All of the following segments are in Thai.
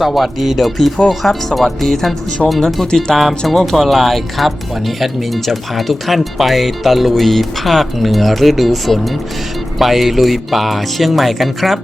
สวัสดีเด e ะพีโพครับ สวัสดีท่านผู้ชมท่านผู้ติดตามช่องว่าฟอร์ไลน์ครับ วันนี้แอดมินจะพาทุกท่านไปตะลุยภาคเหนือฤดูฝน ไปลุยป่าเชียงใหม่กันครับ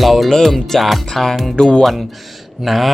เราเริ่มจากทางด่วนนะ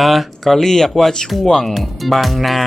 ก็เรียกว่าช่วงบางนา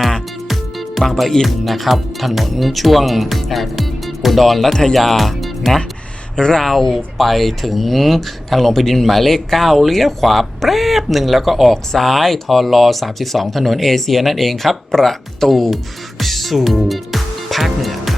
บางปะอินนะครับ ถนนช่วงอุดรรัตยานะ เราไปถึงทางหลวงแผ่นดินหมายเลข 9 เลี้ยวขวาแป๊บหนึ่งแล้วก็ออกซ้ายทอลอ32 ถนนเอเชียนั่นเองครับ ประตูสู่ภาคเหนือ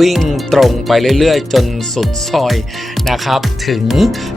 วิ่งตรงไปเรื่อยๆ จนสุดซอยนะครับ ถึง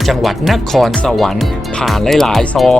จังหวัดนครสวรรค์ผ่านหลายๆซอย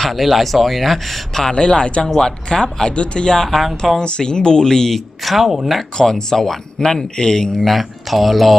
ผ่านหลายๆซอยนะผ่านหลายๆ จังหวัดครับอยุธยาอ่างทองสิงห์บุรีเข้านครสวรรค์นั่นเองนะทอรอ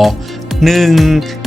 หนึ่ง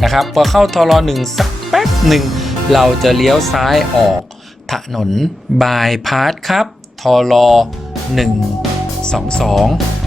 นะครับพอเข้าทอรอหนึ่งสักแป๊บหนึ่งเราจะเลี้ยวซ้ายออกถนนบายพาสครับทอรอ1 2 2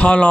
พล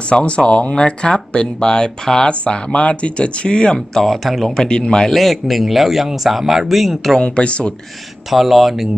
122 นะครับ เป็นบายพาสสามารถที่จะเชื่อมต่อทางหลวงแผ่นดินหมายเลข 1 แล้วยังสามารถวิ่งตรงไปสุดทล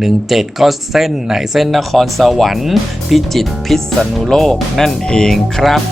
117 ก็เส้นไหนเส้นนครสวรรค์ พิจิตรพิษณุโลกนั่นเองครับ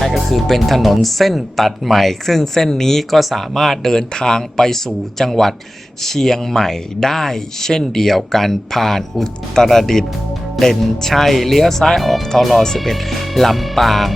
นั่ก็คือเป็นถนนเส้นตัดใหม่ ซึ่งเส้นนี้ก็สามารถเดินทางไปสู่จังหวัดเชียงใหม่ได้เช่นเดียวกันผ่านอุตรดิตถ์ ด่นชัยเลี้ยวซ้ายออกทล11ลำปาง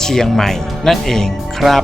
เชียงใหม่นั่นเองครับ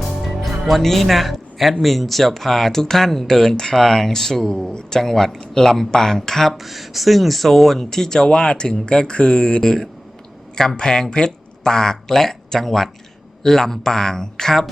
วันนี้นะแอดมินจะพาทุกท่านเดินทางสู่จังหวัดลำปางครับ ซึ่งโซนที่จะว่าถึงก็คือกำแพงเพชรตากและจังหวัดลำปางครับ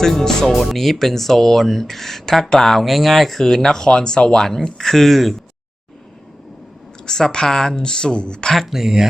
ซึ่งโซนนี้เป็นโซน ถ้ากล่าวง่าย ๆ คือนครสวรรค์คือสะพานสู่ภาคเหนือ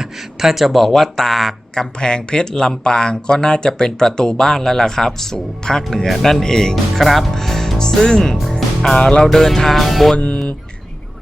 ถ้าจะบอกว่าตากกำแพงเพชรลำปางก็น่าจะเป็นประตูบ้านแล้วล่ะครับ สู่ภาคเหนือนั่นเองครับ ซึ่งเราเดินทางบน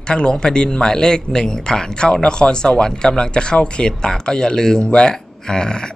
ทางหลวงแผ่นดินหมายเลขหนึ่งผ่านเข้านครสวรรค์กำลังจะเข้าเขตตากก็อย่าลืมแวะ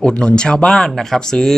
อุดหนุนชาวบ้านนะครับ ซื้อ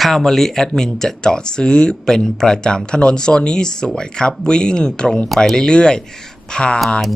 ข้าวมะลิแอดมินจะจอดซื้อเป็นประจำถนนโซนนี้สวยครับ วิ่งตรงไปเรื่อยๆ ผ่าน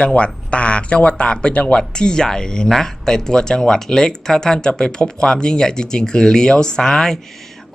จังหวัดตากจังหวัดตากเป็นจังหวัดที่ใหญ่นะ แต่ตัวจังหวัดเล็ก ถ้าท่านจะไปพบความยิ่งใหญ่จริง ๆ คือเลี้ยวซ้าย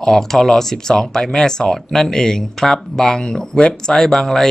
ออกทร12 ไปแม่สอดนั่นเองครับ บางเว็บไซต์บางอะไร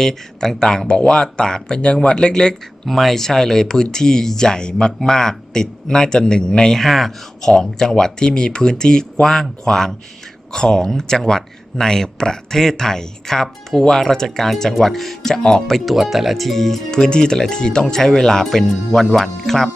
ต่างๆ บอกว่าตากเป็นจังหวัดเล็กๆ ไม่ใช่เลยพื้นที่ใหญ่มากๆ ติดน่าจะหนึ่งใน 5 ของจังหวัดที่มีพื้นที่กว้างขวางของจังหวัดในประเทศไทยครับผู้ว่าราชการจังหวัดจะออกไปตรวจแต่ละที พื้นที่แต่ละทีต้องใช้เวลาเป็นวันๆครับ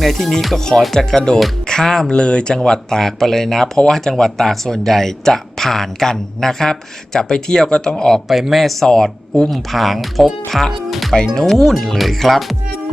ในที่นี้ก็ขอจะกระโดด ข้ามเลยจังหวัดตากไปเลยนะ เพราะว่าจังหวัดตากส่วนใหญ่จะผ่านกันนะครับ จะไปเที่ยวก็ต้องออกไปแม่สอด อุ้มผางพบพระไปนู่นเลยครับ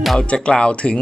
เราจะกล่าวถึง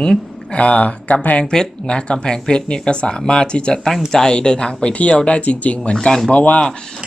กำแพงเพชรนะกำแพงเพชรเนี่ยก็สามารถที่จะตั้งใจเดินทางไปเที่ยวได้จริง ๆ เหมือนกัน เพราะว่า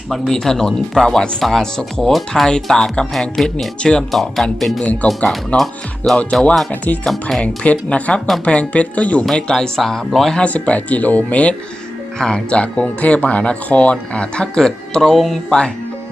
มันมีถนนประวัติศาสตร์สุโขทัยตากกำแพงเพชรเนี่ยเชื่อมต่อกันเป็นเมืองเก่าๆเนาะเราจะว่ากันที่กำแพงเพชรนะครับกำแพงเพชรก็อยู่ไม่ไกล 358 กิโลเมตร ห่างจากกรุงเทพมหานครอ่าถ้าเกิดตรงไป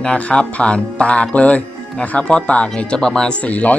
นะครับผ่านตากเลยนะครับเพราะตากเนี่ยจะประมาณ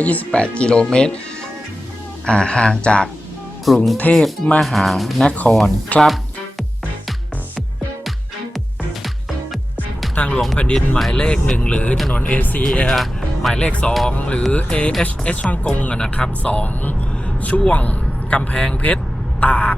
428 กิโลเมตรอ่าห่างจาก กรุงเทพมหานครครับ ทางหลวงแผ่นดินหมายเลขหนึ่งหรือถนนเอเชียหมายเลข 2 หรือ AHS ช่องกงอะนะครับ 2 ช่วงกำแพงเพชรตาก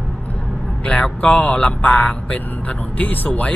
แล้วก็ลำปางเป็นถนนที่สวย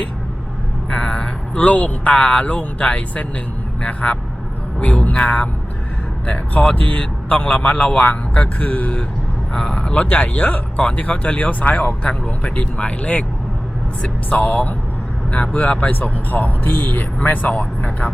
โล่งตาโล่งใจเส้นหนึ่งนะครับ วิวงาม แต่ข้อที่ต้องระมัดระวังก็คือ รถใหญ่เยอะก่อนที่เขาจะเลี้ยวซ้ายออกทางหลวงแผ่นดินหมายเลข 12นะเพื่อไปส่งของที่แม่สอดนะครับ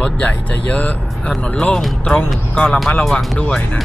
รถใหญ่จะเยอะถนนโล่งตรงก็ระมัดระวังด้วยนะ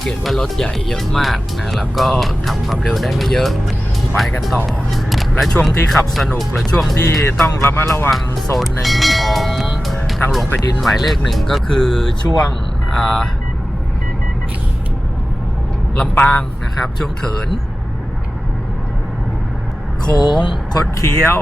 เกตว่ารถใหญ่เยอะมากนะแล้วก็ทำความเร็วได้ไม่เยอะไปกันต่อ และช่วงที่ขับสนุกหรือช่วงที่ต้องระมัดระวังโซนหนึ่งของทางหลวงแผ่นดินหมายเลขหนึ่งก็คือช่วงอ่า ลำปางนะครับ ช่วงเถิน โค้งคดเคี้ยว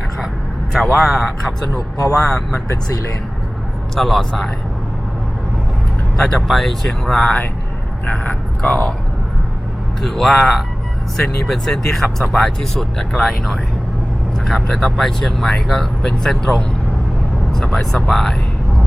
นะครับ แต่ว่าขับสนุกเพราะว่ามันเป็นสี่เลนตลอดสาย ถ้าจะไปเชียงรายนะฮะก็ถือว่าเส้นนี้เป็นเส้นที่ขับสบายที่สุดแต่ไกลหน่อยนะครับ แต่ถ้าไปเชียงใหม่ก็เป็นเส้นตรงสบายสบาย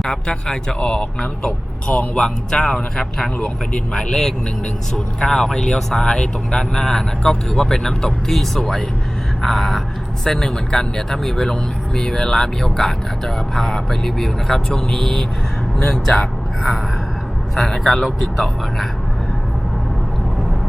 ครับถ้าใครจะออกน้ำตกคลองวังเจ้านะครับ ทางหลวงแผ่นดินหมายเลข 1109 ให้เลี้ยวซ้ายตรงด้านหน้านะก็ถือว่าเป็นน้ำตกที่สวยเส้นหนึ่งเหมือนกันเดี๋ยวถ้ามีเวลงมีเวลามีโอกาสอาจจะพาไปรีวิวนะครับ ช่วงนี้เนื่องจากาสถานการณ์โรคติดต่อนะ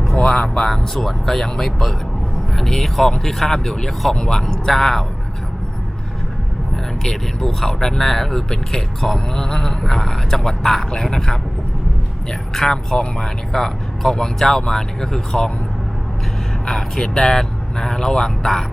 เพราะว่าบางส่วนก็ยังไม่เปิด อันนี้คลองที่ข้ามเดี๋ยวเรียกคลองวังเจ้า กตเห็นภูเขาด้านหน้าก็คือเป็นเขตของอจังหวัดตากแล้วนะครับ เนี่ยข้ามคลองมานี่ก็คลองวังเจ้ามานี่ก็คือคลองอเขตแดนนะระหว่างตาก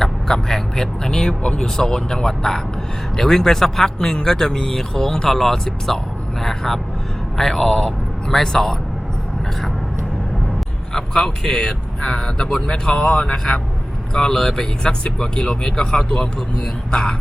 กับกำแพงเพชร อันนี้ผมอยู่โซนจังหวัดตาก เดี๋ยววิ่งไปสักพักหนึ่งก็จะมีโค้งทอรอ12 นะครับ ให้ออกไม่สอดนะครับ ครับเข้าเขตอ่าตำบลแม่ท้อนะครับ ก็เลยไปอีกสัก 10 กว่ากิโลเมตร ก็เข้าตัวอำเภอเมืองตาก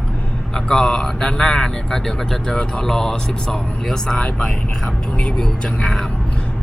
แล้วก็ด้านหน้าเนี่ยก็เดี๋ยวก็จะเจอทอรอ12 เลี้ยวซ้ายไปนะครับช่วงนี้วิวจะงาม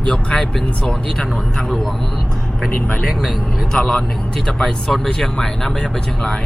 ยกให้เป็นโซนที่ถนนทางหลวงแผ่นดินหมายเลขหนึ่งหรือทอรอหนึ่งที่จะไปโซนไปเชียงใหม่นะไม่ใช่ไปเชียงราย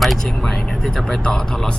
ไปเชียงใหม่เนี่ยที่จะไปต่อทอรอ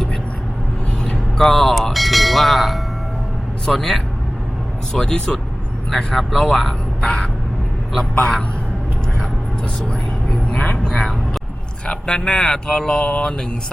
11 ก็ถือว่าโซนเนี้ยสวยที่สุดนะครับ ระหว่างตากลำปางนะครับจะสวย ครับ ด้านหน้าทอรอ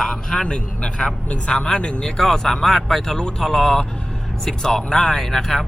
1351 นะครับ 1351นี้ก็สามารถไปทะลุทอรอ12 ได้นะครับ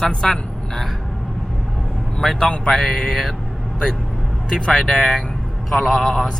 สั้นๆนะ ไม่ต้องไปติดที่ไฟแดงทอรอ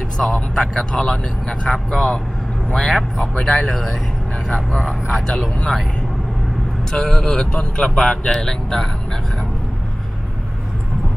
12 ตัดกับทอรอ1นะครับ ก็แวบออกไปได้เลยนะครับ ก็อาจจะหลงหน่อยเธอต้นกระบากใหญ่แรงต่างนะครับ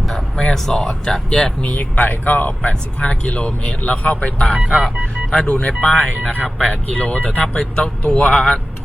ครับแม่สอดจากแยกนี้ไปก็ 85 กิโลเมตร แล้วเข้าไปตากก็ถ้าดูในป้ายนะครับ8กิโล แต่ถ้าไปตัว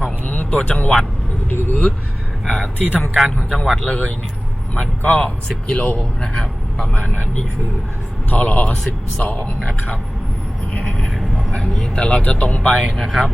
ของตัวจังหวัดหรืออที่ทำการของจังหวัดเลยเนี่ยมันก็ 10 กิโลนะครับ ประมาณนั้นนี่คือทอรอ12 นะครับประมาณนี้แต่เราจะตรงไปนะครับ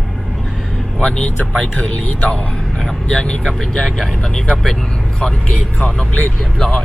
วันนี้จะไปเถินหลีต่อนะครับ แยกนี้ก็เป็นแยกใหญ่ ตอนนี้ก็เป็นคอนกรีตคอนนกรีตเรียบร้อย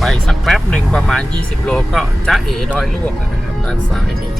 ไปสักแป๊บหนึ่งประมาณ 20 โลก็จะเอดอยลวกนะครับด้านซ้ายนี้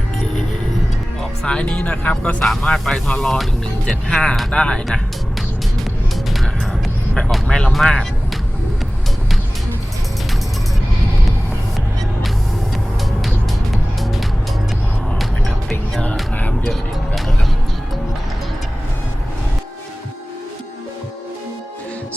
โอเคออกซ้ายนี้นะครับก็สามารถไปทอรอ1175 ได้นะไปออกแม่ละมาด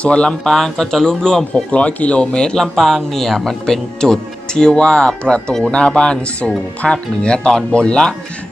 ส่วนลำปางก็จะร่วมๆ600 กิโลเมตรลำปางเนี่ยมันเป็นจุดที่ว่าประตูหน้าบ้านสู่ภาคเหนือตอนบนละ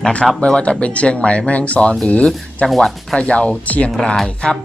นะครับ ไม่ว่าจะเป็นเชียงใหม่แม่ฮ่องสอนหรือจังหวัดพะเยาเชียงรายครับ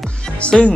ซึ่ง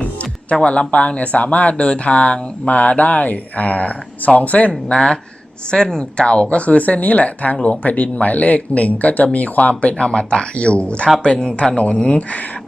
จังหวัดลำปางเนี่ยสามารถเดินทางมาได้อ่าสองเส้นนะ เส้นเก่าก็คือเส้นนี้แหละทางหลวงแผ่นดินหมายเลขหนึ่งก็จะมีความเป็นอมตะอยู่ ถ้าเป็นถนน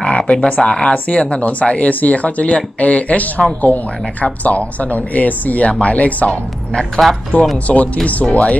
อ่าเป็นภาษาอาเซียนถนนสายเอเชียเขาจะเรียก AH ฮ่องกงนะครับ2ถนนเอเชียหมายเลข 2 นะครับ ช่วงโซนที่สวย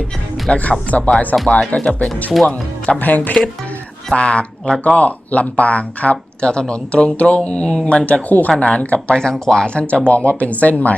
และขับสบายๆก็จะเป็นช่วงกำแพงเพชร ตากแล้วก็ลำปางครับจะถนนตรงๆมันจะคู่ขนานกับไปทางขวา ท่านจะมองว่าเป็นเส้นใหม่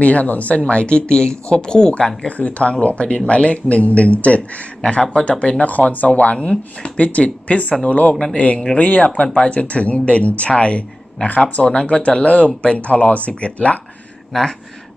มีถนนเส้นใหม่ที่ตีควบคู่กันก็คือทางหลวงแผ่นดินหมายเลข 117 นะครับ ก็จะเป็นนครสวรรค์ พิจิตรพิษณุโลกนั่นเองเรียบกันไปจนถึงเด่นชัยนะครับโซนนั้นก็จะเริ่มเป็นทร11 ละนะ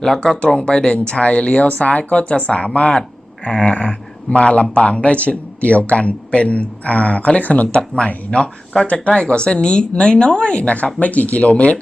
แล้วก็ตรงไปเด่นชัยเลี้ยวซ้ายก็จะสามารถอ่า มาลำปางได้เช่นเดียวกันเป็นอ่าเขาเรียกถนนตัดใหม่เนาะก็จะใกล้กว่าเส้นนี้น้อยๆนะครับไม่กี่กิโลเมตร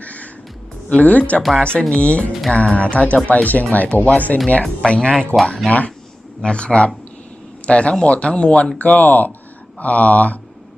หรือจะมาเส้นนี้อ่าถ้าจะไปเชียงใหม่ผมว่าเส้นเนี้ยไปง่ายกว่านะนะครับ แต่ทั้งหมดทั้งมวลก็อ่า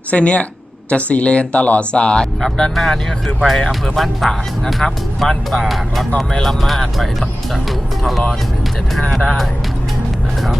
เส้นเนี้ยจะสี่เลนตลอดสายครับด้านหน้านี่ก็คือไปอำเภอบ้านตากนะครับ บ้านตากแล้วก็แม่ละมาดไปจะรุทร175 ได้นะครับ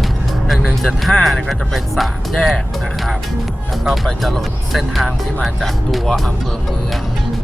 1175เนี่ยก็จะเป็นสามแยกนะครับ แล้วก็ไปจะหลดเส้นทางที่มาจากตัวอำเภอเมือง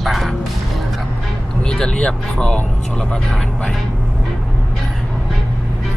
ตากนะครับ ตรงนี้จะเรียบคลองชลประทานไป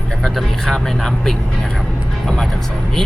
แล้วก็จะมีข้ามแม่น้ำปิ่งนะครับก็มาจากโซนนี้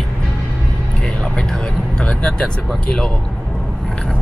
โอเค เราไปเทินเทินก็เจ็ดสิบกว่ากิโลนะครับ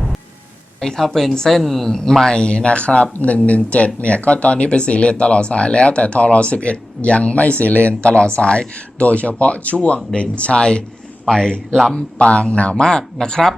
ถ้าเป็นเส้นใหม่นะครับ 117 เนี่ย ก็ตอนนี้เป็นสีเลนตลอดสายแล้ว แต่ทร11 ยังไม่สีเลนตลอดสาย โดยเฉพาะช่วงเด่นชัยไปลำปางหนาวมากนะครับ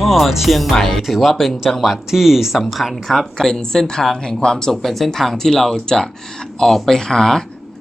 ก็เชียงใหม่ถือว่าเป็นจังหวัดที่สำคัญครับ เป็นเส้นทางแห่งความสุข เป็นเส้นทางที่เราจะออกไปหา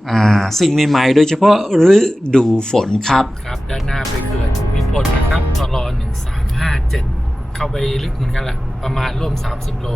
อ่าสิ่งใหม่ๆ โดยเฉพาะฤดูฝนครับ ครับ ด้านหน้าไปเขื่อนภูมิพลนะครับตลอ1357 เข้าไปลึกเหมือนกันแหละประมาณร่วม 30 โล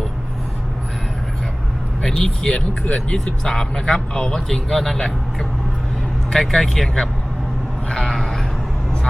นะครับอันนี้เขียนเขื่อน 23 นะครับ เอาว่าจริงก็นั่นแหละครับใกล้ๆเคียงกับอ่า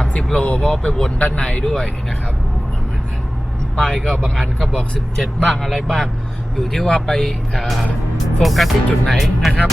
30 โลเพราะไปวนด้านในด้วยนะครับป้ายก็บางอันก็บอก 17 บ้างอะไรบ้าง อยู่ที่ว่าไปโฟกัสที่จุดไหนนะครับ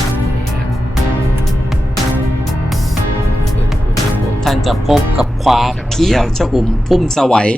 ท่านจะพบกับความเขี้ยวชอุ่มพุ่มสวัย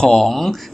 ของ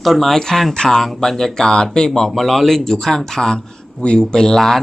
ต้นไม้ข้างทางบรรยากาศเมฆหมอกมาล้อเล่นอยู่ข้างทางวิวเป็นล้าน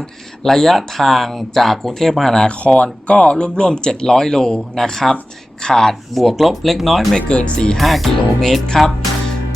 ระยะทางจากกรุงเทพมหานครก็ร่วมๆ700 โลนะครับ ขาดบวกลบเล็กน้อยไม่เกิน 4-5 กิโลเมตรครับ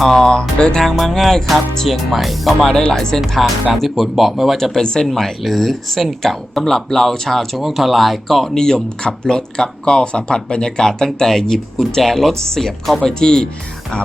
อ่าเดินทางมาง่ายครับ เชียงใหม่ก็มาได้หลายเส้นทางตามที่ผลบอกไม่ว่าจะเป็นเส้นใหม่หรือเส้นเก่าสำหรับเราชาวชมวงทลายก็นิยมขับรถครับก็สัมผัสบรรยากาศตั้งแต่หยิบกุญแจรถเสียบเข้าไปที่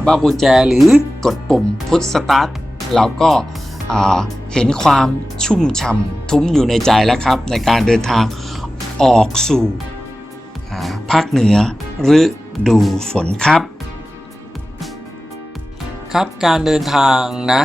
บ้ากุญแจหรือกดปุ่มพุทสตาร์ทเราก็เห็นความชุ่มฉ่ำทุ้มอยู่ในใจแล้วครับ ในการเดินทางออกสู่ภาคเหนือฤดูฝนครับ ครับการเดินทางนะ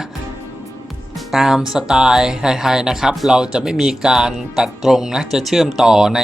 ตามสไตล์ไทยๆนะครับ เราจะไม่มีการตัดตรงนะ จะเชื่อมต่อใน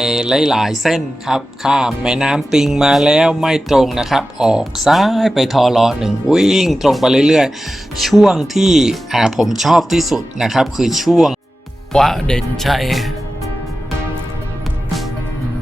หลายๆเส้นครับข้ามแม่น้ำปิงมาแล้วไม่ตรงนะครับ ออกซ้ายไปทอรอหนึ่งวิ่งตรงไปเรื่อยๆ ช่วงที่อ่าผมชอบที่สุดนะครับ คือช่วงวะเด่นชัย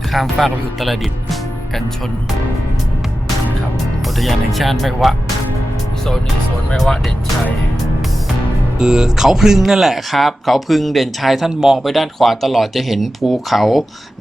ข้ามฟากไปอุตรดิตถ์กันชนนะครับอุทยานแห่งชาติไม่วะ โซนนี้โซนไม่ว่าเด่นชัยคือเขาพึงนั่นแหละครับ เขาพึงเด่นชัยท่านมองไปด้านขวาตลอดจะเห็นภูเขา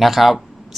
นะครับ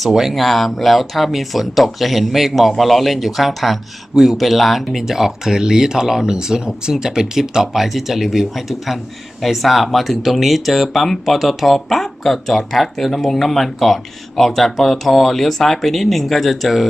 สวยงาม แล้วถ้ามีฝนตกจะเห็นเมฆหมอกมาล้อเล่นอยู่ข้างทาง วิวเป็นล้านมินจะออกเถินลีทอรอ106 ซึ่งจะเป็นคลิปต่อไปที่จะรีวิวให้ทุกท่านได้ทราบมาถึงตรงนี้เจอปั๊มปตทปั๊บก็จอดพักเติมน้ำมงน้ำมันก่อน ออกจากปตทเลี้ยวซ้ายไปนิดนึงก็จะเจอ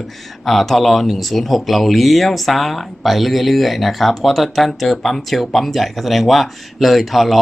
อ่าทร106 เราเลี้ยวซ้ายไปเรื่อยๆนะครับเพราะถ้าท่านเจอปั๊มเชลปั๊มใหญ่ก็แสดงว่าเลยทอร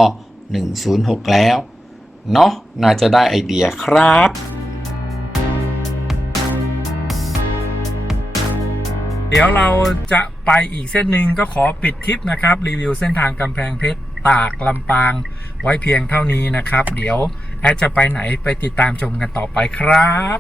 106 แล้วเนาะน่าจะได้ไอเดียครับ เดี๋ยวเราจะไปอีกเส้นหนึ่งก็ขอปิดคลิปนะครับ รีวิวเส้นทางกำแพงเพชรตากลำปางไว้เพียงเท่านี้นะครับ เดี๋ยวแอดจะไปไหนไปติดตามชมกันต่อไปครับ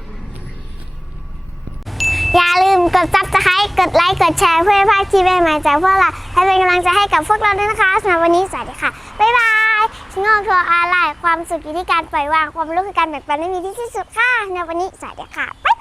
อย่าลืมกดซับสไครต์กดไลค์กดแชร์เพื่อให้พลาดคลิปใหม่ๆจากพวกเราให้เป็นกำลังใจให้กับพวกเราด้วยนะคะสำหรับวันนี้สวัสดีค่ะ บ๊ายบายชิงงทัวร์ออนไลน์ความสุขอยู่ที่การปล่อยวางความรู้คือการแบ่งปันไม่มีที่สิ้นสุดค่ะในวันนี้สวัสดีค่ะบ๊าย